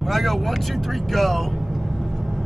When I go one, two, three, go,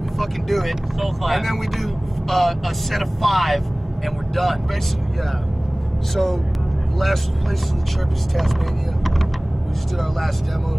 we fucking do it. Clap. And then we do uh, a set of five, and we're done. Basically, yeah. So, last place of the trip is Tasmania. We just did our last demo,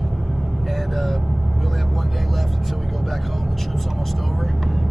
and uh, we only have one day left until we go back home. The trip's almost over,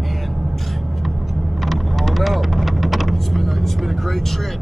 and I don't know. It's been a, it's been a great trip,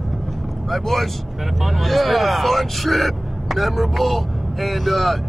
right, boys? Been a fun one. It's fun trip, memorable, and uh,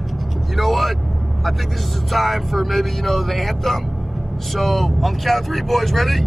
you know what? I think this is the time for maybe you know the anthem. So on count three, boys, ready?